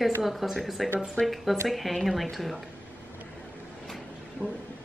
guys a little closer because like let's like let's like hang and like talk.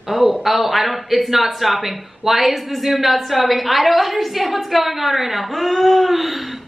Oh, oh, I don't, it's not stopping. Why is the Zoom not stopping? I don't understand what's going on right now.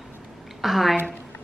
Hi.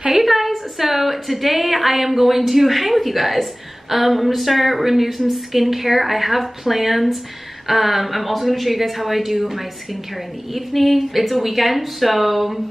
hey you guys, so today I am going to hang with you guys. Um, I'm gonna start, we're gonna do some skincare. I have plans. Um, I'm also gonna show you guys how I do my skincare in the evening. It's a weekend, so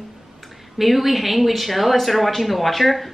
maybe we hang, we chill. I started watching The Watcher.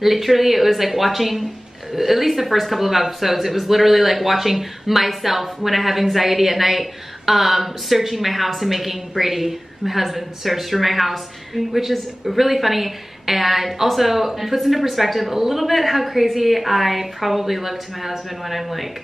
Literally, it was like watching at least the first couple of episodes, it was literally like watching myself when I have anxiety at night, um, searching my house and making Brady, my husband, search through my house, which is really funny. And also puts into perspective a little bit how crazy I probably look to my husband when I'm like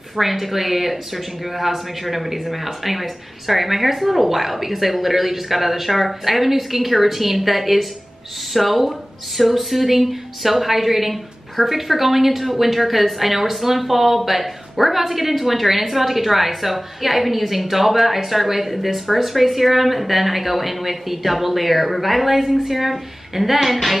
frantically searching through the house to make sure nobody's in my house. Anyways, sorry, my hair's a little wild because I literally just got out of the shower. I have a new skincare routine that is so, so soothing, so hydrating, perfect for going into winter because I know we're still in fall, but we're about to get into winter and it's about to get dry. So yeah, I've been using d'Alba. I start with this first spray serum, then I go in with the double layer revitalizing serum, and then I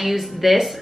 use this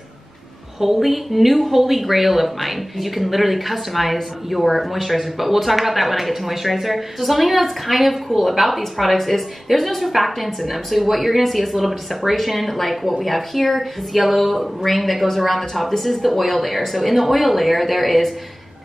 holy, new holy grail of mine. You can literally customize your moisturizer, but we'll talk about that when I get to moisturizer. So something that's kind of cool about these products is there's no surfactants in them. So what you're gonna see is a little bit of separation, like what we have here, this yellow ring that goes around the top. This is the oil layer. So in the oil layer, there is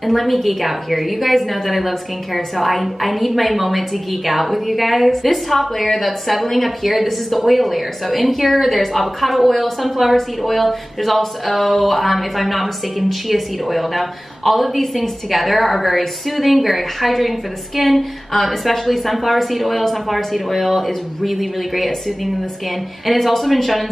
and let me geek out here. You guys know that I love skincare, so I, I need my moment to geek out with you guys. This top layer that's settling up here, this is the oil layer. So in here, there's avocado oil, sunflower seed oil. There's also, um, if I'm not mistaken, chia seed oil. Now, all of these things together are very soothing, very hydrating for the skin, um, especially sunflower seed oil. Sunflower seed oil is really, really great at soothing the skin. And it's also been shown in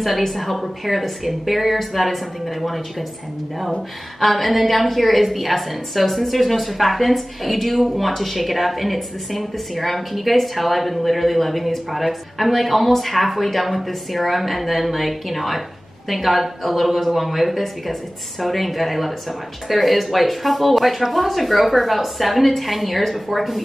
studies to help repair the skin barrier. So that is something that I wanted you guys to know. Um, and then down here is the essence. So since there's no surfactants, you do want to shake it up and it's the same with the serum. Can you guys tell I've been literally loving these products? I'm like almost halfway done with this serum and then like, you know, I Thank God a little goes a long way with this because it's so dang good. I love it so much. There is white truffle. White truffle has to grow for about seven to 10 years before it can be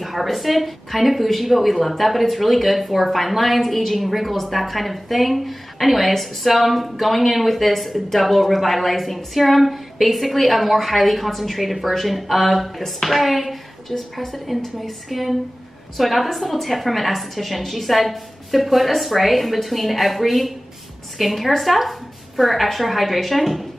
harvested. Kind of bougie, but we love that. But it's really good for fine lines, aging, wrinkles, that kind of thing. Anyways, so I'm going in with this double revitalizing serum. Basically a more highly concentrated version of the spray. Just press it into my skin. So I got this little tip from an esthetician. She said to put a spray in between every skincare stuff for extra hydration.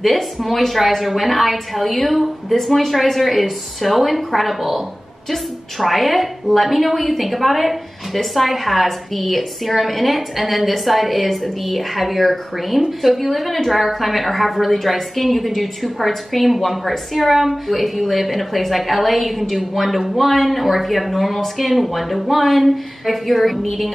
This moisturizer, when I tell you, this moisturizer is so incredible just try it. Let me know what you think about it. This side has the serum in it, and then this side is the heavier cream. So if you live in a drier climate or have really dry skin, you can do two parts cream, one part serum. If you live in a place like LA, you can do one to one, or if you have normal skin, one to one. If you're needing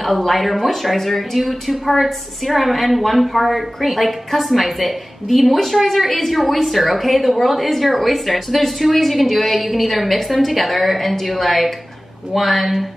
a lighter moisturizer, do two parts serum and one part cream. Like customize it. The moisturizer is your oyster, okay? The world is your oyster. So there's two ways you can do it. You can either mix them together and do like one,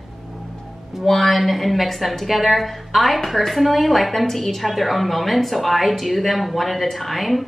one, and mix them together. I personally like them to each have their own moment, so I do them one at a time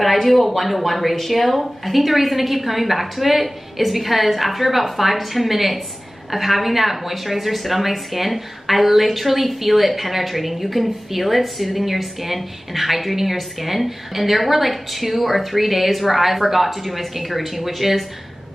but I do a one-to-one -one ratio. I think the reason I keep coming back to it is because after about five to 10 minutes of having that moisturizer sit on my skin, I literally feel it penetrating. You can feel it soothing your skin and hydrating your skin. And there were like two or three days where I forgot to do my skincare routine, which is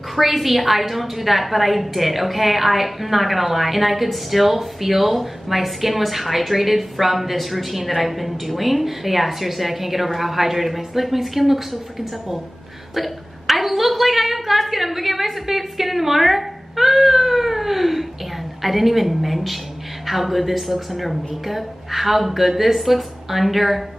crazy I don't do that but I did okay? I, I'm not gonna lie. And I could still feel my skin was hydrated from this routine that I've been doing. But yeah seriously I can't get over how hydrated my like my skin looks so freaking supple. Look I look like I have glass skin. I'm looking at my skin in the monitor. And I didn't even mention how good this looks under makeup. How good this looks under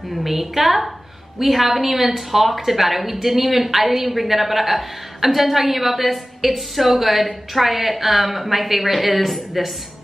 makeup we haven't even talked about it. We didn't even, I didn't even bring that up, but I, I'm done talking about this. It's so good. Try it. Um, my favorite is this.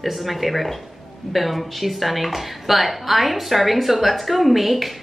This is my favorite. Boom, she's stunning. But I am starving, so let's go make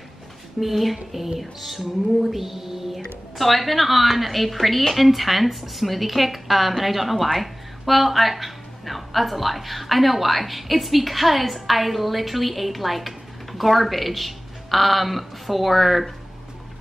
me a smoothie. So I've been on a pretty intense smoothie kick, um, and I don't know why. Well, I, no, that's a lie. I know why. It's because I literally ate like garbage um, for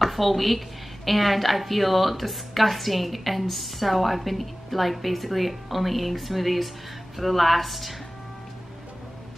a full week and I feel disgusting and so I've been like basically only eating smoothies for the last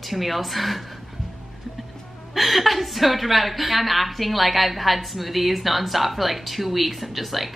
two meals. I'm so dramatic. I'm acting like I've had smoothies nonstop for like two weeks. I'm just like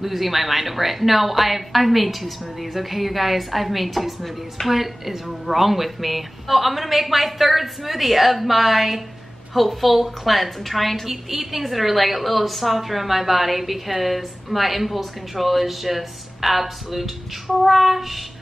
losing my mind over it. No, I've, I've made two smoothies, okay, you guys? I've made two smoothies. What is wrong with me? Oh, I'm gonna make my third smoothie of my hopeful cleanse. I'm trying to eat, eat things that are like a little softer on my body because my impulse control is just absolute trash.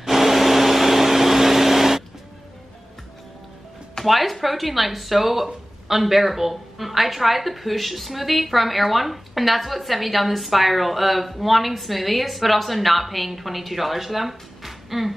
Why is protein like so unbearable. I tried the Poosh smoothie from Erewhon and that's what sent me down this spiral of wanting smoothies but also not paying $22 for them. Mm.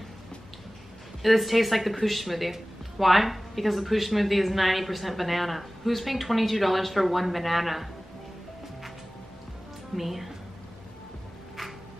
This tastes like the Poosh smoothie. Why? Because the Poosh smoothie is 90% banana. Who's paying $22 for one banana? Me.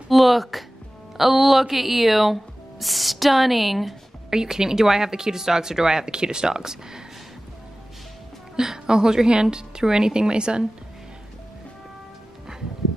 Look. Look at you. Stunning. Are you kidding me? Do I have the cutest dogs or do I have the cutest dogs? I'll hold your hand through anything, my son.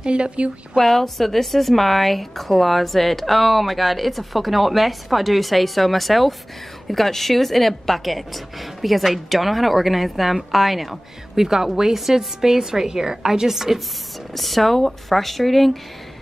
I love you. Well, so this is my closet. Oh my god, it's a fucking hot mess if I do say so myself. We've got shoes in a bucket because I don't know how to organize them. I know. We've got wasted space right here. I just, it's so frustrating.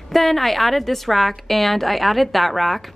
Then I added this rack and I added that rack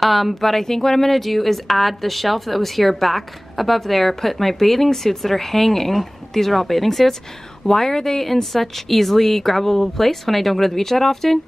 um, but I think what I'm gonna do is add the shelf that was here back above there, put my bathing suits that are hanging. These are all bathing suits. Why are they in such easily grabbable place when I don't go to the beach that often?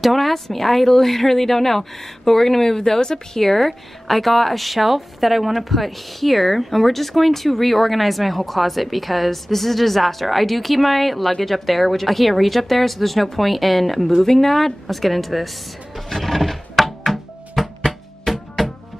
Don't ask me, I literally don't know. But we're gonna move those up here. I got a shelf that I wanna put here, and we're just going to reorganize my whole closet because this is a disaster. I do keep my luggage up there, which I can't reach up there, so there's no point in moving that. Let's get into this.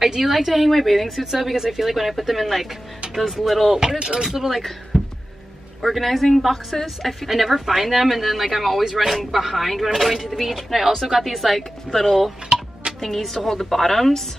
I do like to hang my bathing suits though because I feel like when I put them in like those little, what are those little like organizing boxes. I, feel, I never find them and then like I'm always running behind when I'm going to the beach. And I also got these like little thingies to hold the bottoms.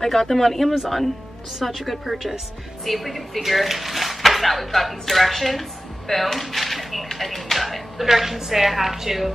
I got them on Amazon. Such a good purchase. See if we can figure this out. We've got these directions. Boom. I think I think we got it. The directions say I have to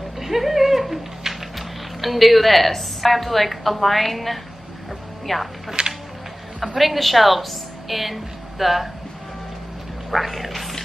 undo this. I have to like align Or, yeah, I'm putting the shelves in the brackets.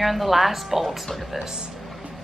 We're on the last bolts, look at this.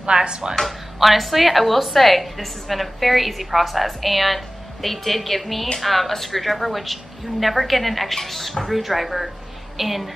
Last one. Honestly, I will say this has been a very easy process and they did give me um, a screwdriver, which you never get an extra screwdriver in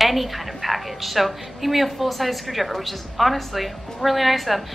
any kind of package. So give me a full-size screwdriver, which is honestly really nice of them.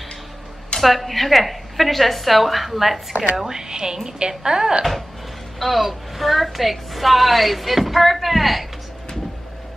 But okay, finish this. So let's go hang it up. Oh, perfect size. It's perfect.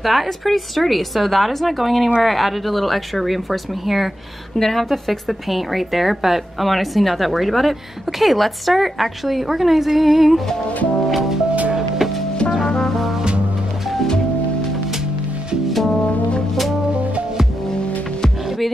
That is pretty sturdy, so that is not going anywhere. I added a little extra reinforcement here. I'm gonna have to fix the paint right there, but I'm honestly not that worried about it. Okay, let's start actually organizing.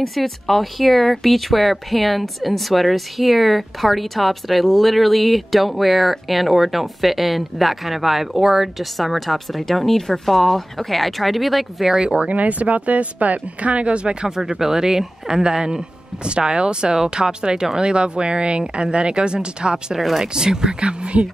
Bathing suits all here, beachwear, pants, and sweaters here, party tops that I literally don't wear and or don't fit in, that kind of vibe, or just summer tops that I don't need for fall. Okay, I tried to be like very organized about this, but kind of goes by comfortability and then style. So tops that I don't really love wearing, and then it goes into tops that are like super comfy.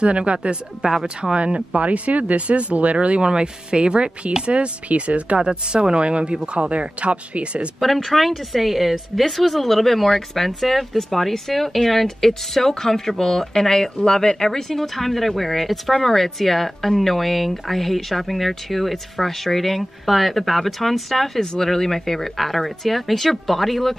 So then I've got this Babaton bodysuit. This is literally one of my favorite pieces. Pieces, God, that's so annoying when people call their tops pieces. What I'm trying to say is this was a little bit more expensive, this bodysuit, and it's so comfortable and I love it every single time that I wear it. It's from Aritzia, annoying. I hate shopping there too. It's frustrating, but the Babaton stuff is literally my favorite at Aritzia. Makes your body look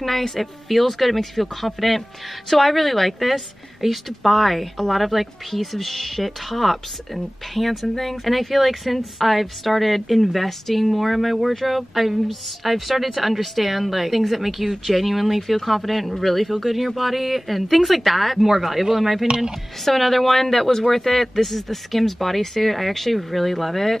nice. It feels good. It makes you feel confident. So I really like this. I used to buy a lot of like pieces of shit tops and pants and things. And I feel like since I've started investing more in my wardrobe, I'm, I've started to understand like things that make you genuinely feel confident and really feel good in your body and things like that. More valuable in my opinion. So another one that was worth it, this is the Skims bodysuit. I actually really love it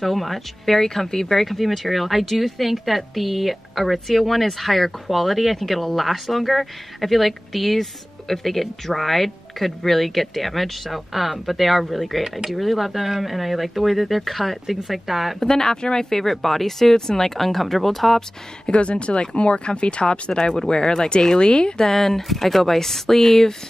so much. Very comfy, very comfy material. I do think that the Aritzia one is higher quality. I think it'll last longer. I feel like these, if they get dried, could really get damaged. So, um, but they are really great. I do really love them and I like the way that they're cut, things like that. But then after my favorite bodysuits and like uncomfortable tops, it goes into like more comfy tops that I would wear like daily. Then I go by sleeve,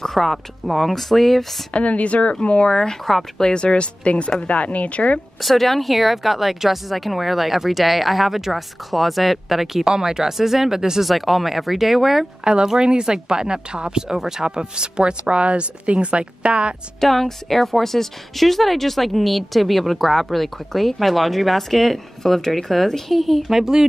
cropped long sleeves. And then these are more cropped blazers, things of that nature. So down here, I've got like dresses I can wear like every day. I have a dress closet that I keep all my dresses in, but this is like all my everyday wear. I love wearing these like button up tops over top of sports bras, things like that. Dunks, Air Forces, shoes that I just like need to be able to grab really quickly. My laundry basket full of dirty clothes. my blue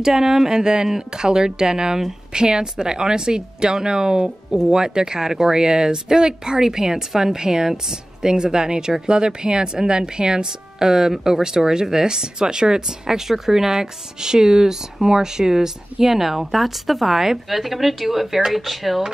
denim and then colored denim pants that I honestly don't know what their category is. They're like party pants, fun pants, things of that nature. Leather pants and then pants um, over storage of this. Sweatshirts, extra crew necks, shoes, more shoes, you know, that's the vibe. I think I'm gonna do a very chill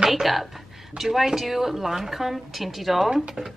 makeup. Do I do Lancome Teint Idole?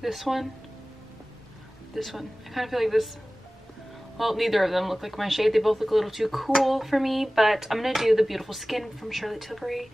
This one? This one. I kind of feel like this well, neither of them look like my shade. They both look a little too cool for me, but I'm gonna do the Beautiful Skin from Charlotte Tilbury.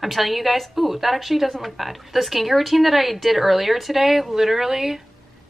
I'm telling you guys, ooh, that actually doesn't look bad. The skincare routine that I did earlier today literally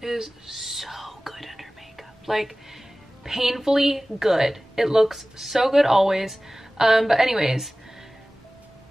is so good under makeup. Like, painfully good. It looks so good always. Um, but anyways,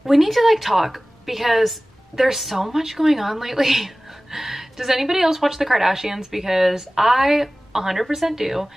we need to like talk because there's so much going on lately. Does anybody else watch the Kardashians? Because I 100% do.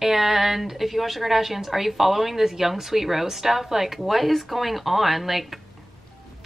And if you watch the Kardashians, are you following this young sweet rose stuff? Like, what is going on? Like,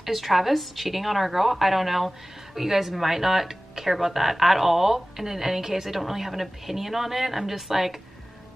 is Travis cheating on our girl? I don't know. You guys might not care about that at all. And in any case, I don't really have an opinion on it. I'm just like,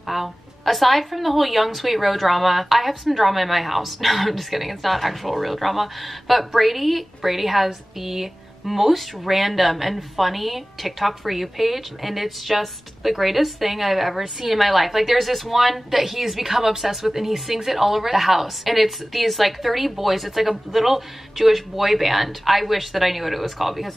wow. Aside from the whole young sweet row drama, I have some drama in my house. No, I'm just kidding. It's not actual real drama. But Brady, Brady has the most random and funny TikTok for you page and it's just the greatest thing I've ever seen in my life. Like there's this one that he's become obsessed with and he sings it all over the house and it's these like 30 boys. It's like a little Jewish boy band. I wish that I knew what it was called because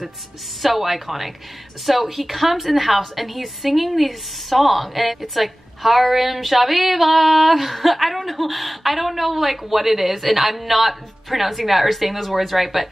it's so iconic. So he comes in the house and he's singing this song and it's like Harim Shabiba. I don't know. I don't know like what it is and I'm not pronouncing that or saying those words right but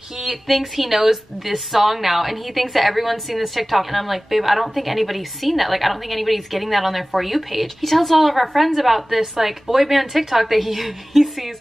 he thinks he knows this song now and he thinks that everyone's seen this TikTok and I'm like, babe, I don't think anybody's seen that. Like, I don't think anybody's getting that on their For You page. He tells all of our friends about this like boy band TikTok that he, he sees.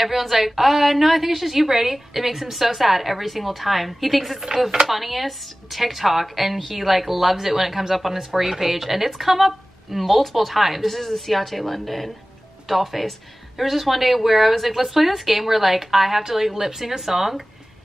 Everyone's like, uh, no, I think it's just you, Brady. It makes him so sad every single time. He thinks it's the funniest TikTok and he like loves it when it comes up on his For You page and it's come up multiple times. This is the Ciate London doll face. There was this one day where I was like, let's play this game where like I have to like lip sing a song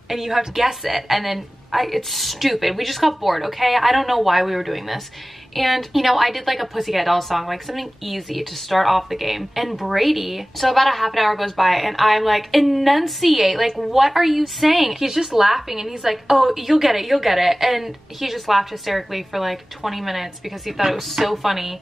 and you have to guess it and then I, it's stupid. We just got bored, okay? I don't know why we were doing this. And, you know, I did like a Pussycat Doll song, like something easy to start off the game. And Brady, so about a half an hour goes by and I'm like, enunciate, like what are you saying? He's just laughing and he's like, oh, you'll get it, you'll get it. And he just laughed hysterically for like 20 minutes because he thought it was so funny.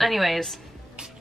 Anyways,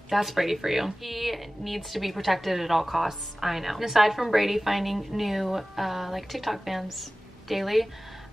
that's Brady for you. He needs to be protected at all costs, I know. And aside from Brady finding new uh, like TikTok fans daily,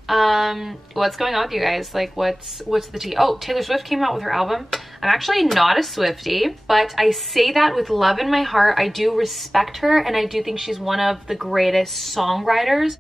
um, what's going on with you guys? Like what's what's the tea? Oh, Taylor Swift came out with her album. I'm actually not a Swifty, but I say that with love in my heart. I do respect her and I do think she's one of the greatest songwriters.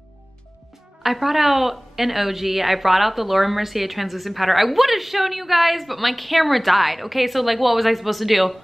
I brought out an OG. I brought out the Laura Mercier translucent powder. I would have shown you guys, but my camera died. Okay, so like what was I supposed to do?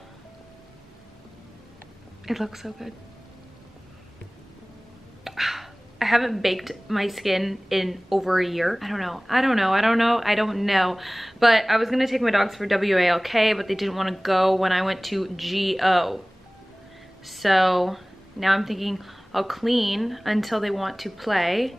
It looks so good. I haven't baked my skin in over a year. I don't know. I don't know. I don't know. I don't know. But I was going to take my dogs for WALK, but they didn't want to go when I went to GO. So now I'm thinking I'll clean until they want to play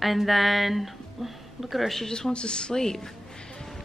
and then, look at her, she just wants to sleep.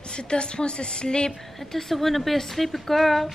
She just wants to sleep. I just want to be a sleepy girl.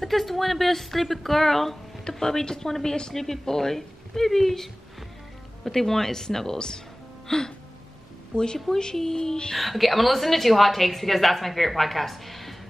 I just want to be a sleepy girl. The puppy just want to be a sleepy boy. Babies. What they want is snuggles. bushy bushy. Okay, I'm gonna listen to two hot takes because that's my favorite podcast.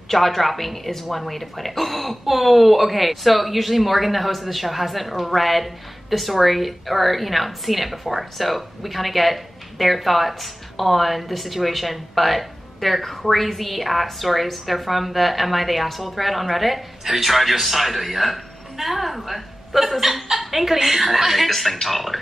Jaw dropping is one way to put it. oh, okay. So usually Morgan, the host of the show, hasn't read the story or, you know, seen it before. So we kind of get their thoughts on the situation, but they're crazy ass stories. They're from the Am I the Asshole thread on Reddit. Have you tried your cider yet? No. Let's listen. And clean. I make this thing taller.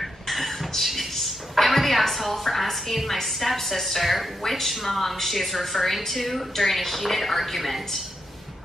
Jeez. Am I the asshole for asking my stepsister which mom she is referring to during a heated argument.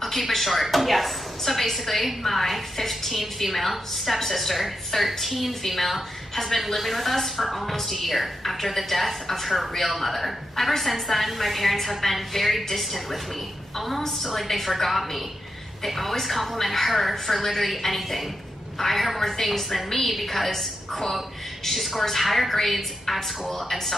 I'll keep it short. Yes. So basically, my 15 female stepsister, 13 female, has been living with us for almost a year after the death of her real mother. Ever since then, my parents have been very distant with me, almost like they forgot me. They always compliment her for literally anything. Buy her more things than me because, quote, she scores higher grades at school and so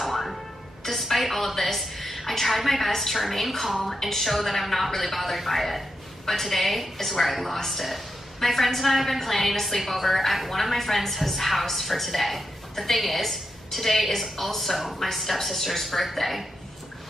on. Despite all of this, I tried my best to remain calm and show that I'm not really bothered by it. But today is where I lost it. My friends and I have been planning a sleepover at one of my friends' house for today. The thing is, today is also my stepsister's birthday.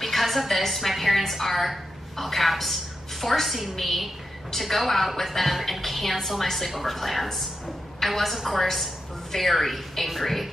Because of this, my parents are, all caps, forcing me to go out with them and cancel my sleepover plans. I was, of course, very angry.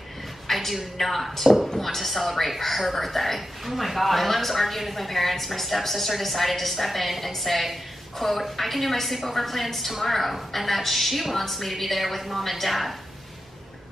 I do not want to celebrate her birthday. Oh my While god. I was arguing with my parents, my stepsister decided to step in and say, quote, I can do my sleepover plans tomorrow, and that she wants me to be there with mom and dad.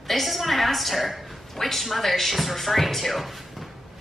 This is when I asked her which mother she's referring to.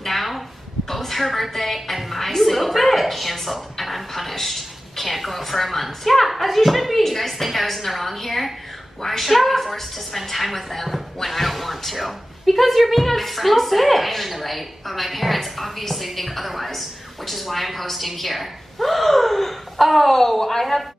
Now, both her birthday and my You sleepover are canceled, and I'm punished. Can't go out for a month. Yeah, as you should be. Do you guys think I was in the wrong here? Why should I be forced to spend time with them when I don't want to? Because you're being a My little friends say I am in the right, but my parents obviously think otherwise, which is why I'm posting here. oh, I have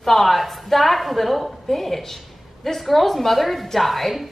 thoughts. That little bitch. This girl's mother died,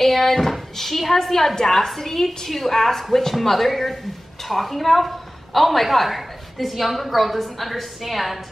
and she has the audacity to ask which mother you're talking about. Oh my god, this younger girl doesn't understand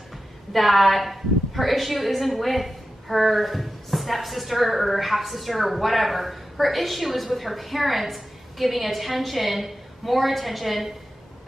that her issue isn't with her stepsister or half sister or whatever. Her issue is with her parents giving attention, more attention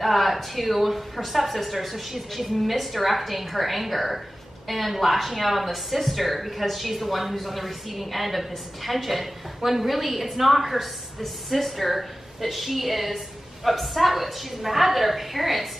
uh, to her stepsister. So she's she's misdirecting her anger and lashing out on the sister because she's the one who's on the receiving end of this attention. When really it's not her the sister that she is upset with. She's mad that her parents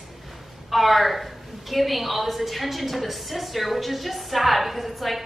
are giving all this attention to the sister, which is just sad because it's like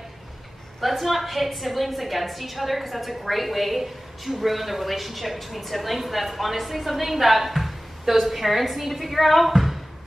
let's not pit siblings against each other because that's a great way to ruin the relationship between siblings. And that's honestly something that those parents need to figure out.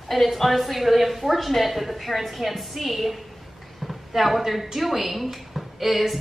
And it's honestly really unfortunate that the parents can't see that what they're doing is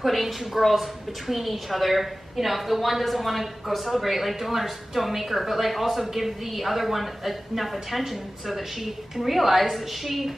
putting two girls between each other. You know, if the one doesn't want to go celebrate, like don't her, don't make her, but like also give the other one enough attention so that she can realize that she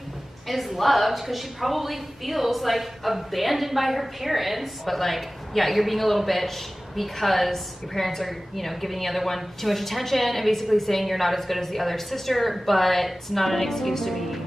is loved because she probably feels like abandoned by her parents. But like, yeah, you're being a little bitch because your parents are, you know, giving the other one too much attention and basically saying you're not as good as the other sister, but it's not an excuse to be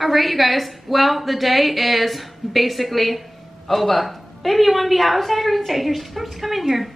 All right, you guys. Well, the day is basically over. Baby, you want to be outside or inside? Here, come, come in here.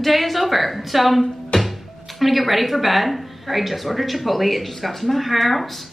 Day is over. So I'm gonna get ready for bed. I just ordered Chipotle. It just got to my house.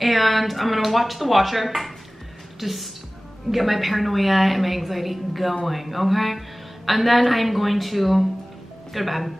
And I'm gonna watch The Watcher. Just get my paranoia and my anxiety going, okay? And then I'm going to go to bed.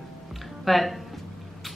But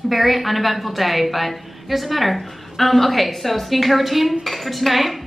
very uneventful day, but it doesn't matter. Um, okay, so skincare routine for tonight.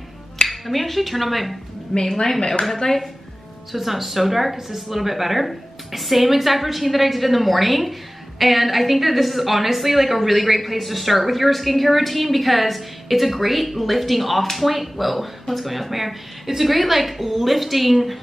Let me actually turn on my main light, my overhead light, so it's not so dark, because this is a little bit better. Same exact routine that I did in the morning. And I think that this is honestly like a really great place to start with your skincare routine because it's a great lifting off point. Whoa, what's going on with my hair? It's a great like lifting,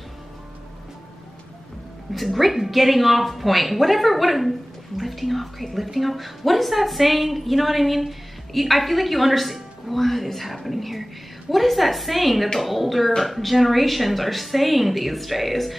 it's a great getting off point. Whatever, what, lifting off, great lifting off. What is that saying? You know what I mean? I feel like you understand, what is happening here? What is that saying that the older generations are saying these days?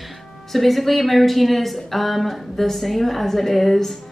So basically my routine is um, the same as it is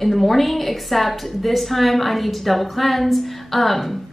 in the morning, except this time I need to double cleanse. Um,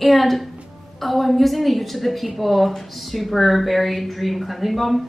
and, oh, I'm using the Youth to the People Super Berry Dream Cleansing Balm.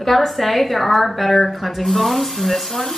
I gotta say, there are better cleansing balms than this one.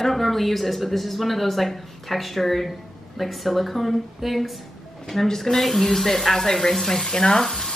I don't normally use this, but this is one of those like textured, like silicone things. And I'm just gonna use it as I rinse my skin off,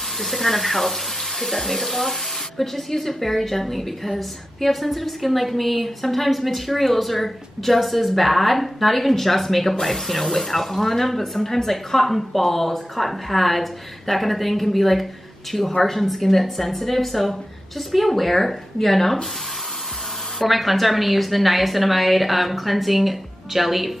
just to kind of help get that makeup off. but just use it very gently because if you have sensitive skin like me, sometimes materials are just as bad. Not even just makeup wipes, you know, with alcohol in them, but sometimes like cotton balls, cotton pads, that kind of thing can be like too harsh on skin that's sensitive. So just be aware, you know? For my cleanser, I'm gonna use the niacinamide um, cleansing jelly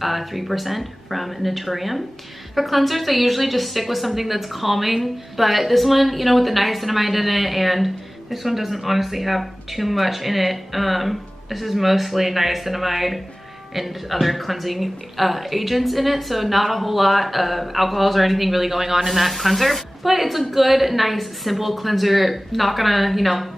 3% uh, from Naturium. For cleansers, I usually just stick with something that's calming, but this one, you know, with the niacinamide in it, and this one doesn't honestly have too much in it. Um, this is mostly niacinamide and other cleansing uh, agents in it, so not a whole lot of alcohols or anything really going on in that cleanser. But it's a good, nice, simple cleanser. Not gonna, you know,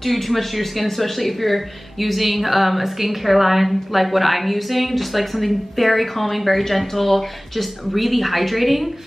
do too much to your skin, especially if you're using um, a skincare line like what I'm using, just like something very calming, very gentle, just really hydrating.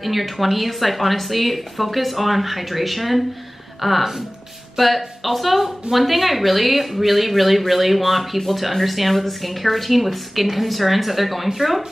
In your 20s, like honestly, focus on hydration. Um, but also, one thing I really, really, really, really want people to understand with a skincare routine, with skin concerns that they're going through,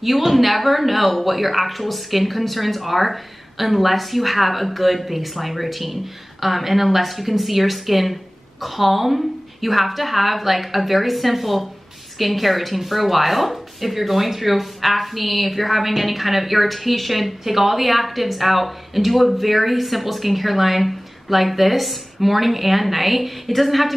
you will never know what your actual skin concerns are unless you have a good baseline routine um, and unless you can see your skin calm, you have to have like a very simple skincare routine for a while. If you're going through acne, if you're having any kind of irritation, take all the actives out and do a very simple skincare line like this morning and night. It doesn't have to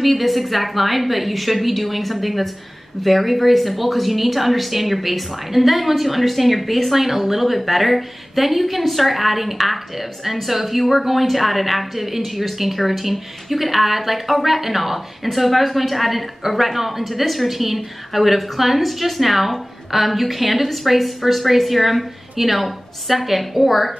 be this exact line, but you should be doing something that's very, very simple because you need to understand your baseline. And then once you understand your baseline a little bit better, then you can start adding actives. And so if you were going to add an active into your skincare routine, you could add like a retinol. And so if I was going to add an, a retinol into this routine, I would have cleansed just now. Um, you can do the spray, first spray serum, you know, second, or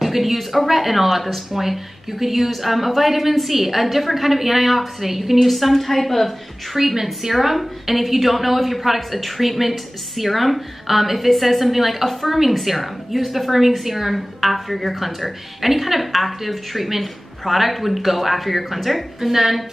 you could use a retinol at this point. You could use um, a vitamin C, a different kind of antioxidant. You can use some type of treatment serum. And if you don't know if your product's a treatment serum, um, if it says something like a firming serum, use the firming serum after your cleanser. Any kind of active treatment product would go after your cleanser. And then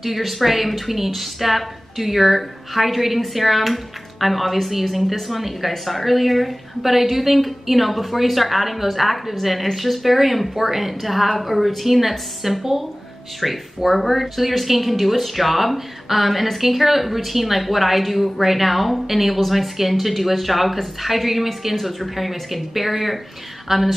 do your spray in between each step, do your hydrating serum, I'm obviously using this one that you guys saw earlier. But I do think, you know, before you start adding those actives in, it's just very important to have a routine that's simple straightforward so that your skin can do its job. Um, and a skincare routine like what I do right now enables my skin to do its job because it's hydrating my skin, so it's repairing my skin's barrier. Um, and the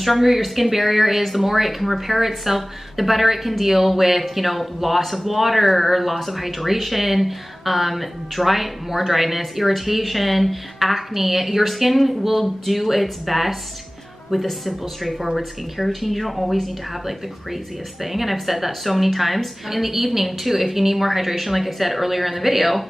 stronger your skin barrier is, the more it can repair itself, the better it can deal with, you know, loss of water loss of hydration, um, dry, more dryness, irritation, acne. Your skin will do its best with a simple, straightforward skincare routine. You don't always need to have like the craziest thing. And I've said that so many times. In the evening too, if you need more hydration, like I said earlier in the video,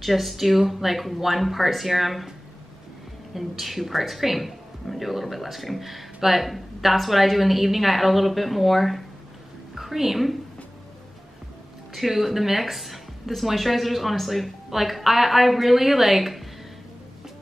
just do like one part serum and two parts cream. I'm gonna do a little bit less cream, but that's what I do in the evening. I add a little bit more cream to the mix. This moisturizer is honestly, like I, I really like,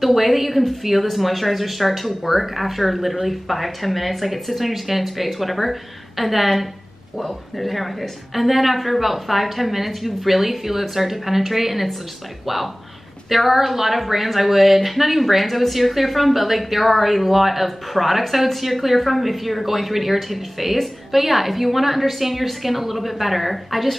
the way that you can feel this moisturizer start to work after literally five ten minutes, like it sits on your skin, it's face, whatever. And then, whoa, there's a hair on my face. And then after about five ten minutes, you really feel it start to penetrate and it's just like, wow. There are a lot of brands I would, not even brands I would steer clear from, but like there are a lot of products I would steer clear from if you're going through an irritated phase. But yeah, if you wanna understand your skin a little bit better, I just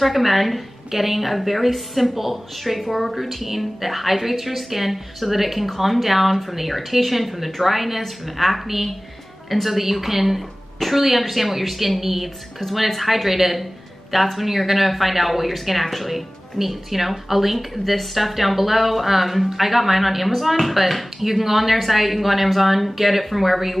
recommend getting a very simple, straightforward routine that hydrates your skin so that it can calm down from the irritation, from the dryness, from the acne, and so that you can truly understand what your skin needs. Because when it's hydrated, that's when you're gonna find out what your skin actually needs, you know? I'll link this stuff down below. Um, I got mine on Amazon, but you can go on their site, you can go on Amazon, get it from wherever you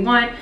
want.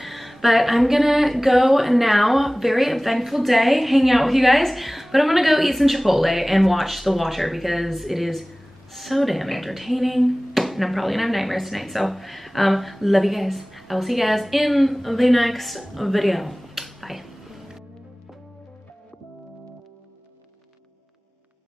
But I'm gonna go now, very eventful day, hanging out with you guys. But I'm gonna go eat some Chipotle and watch The Watcher because it is so damn entertaining. And I'm probably gonna have nightmares tonight. So um, love you guys. I will see you guys in the next video.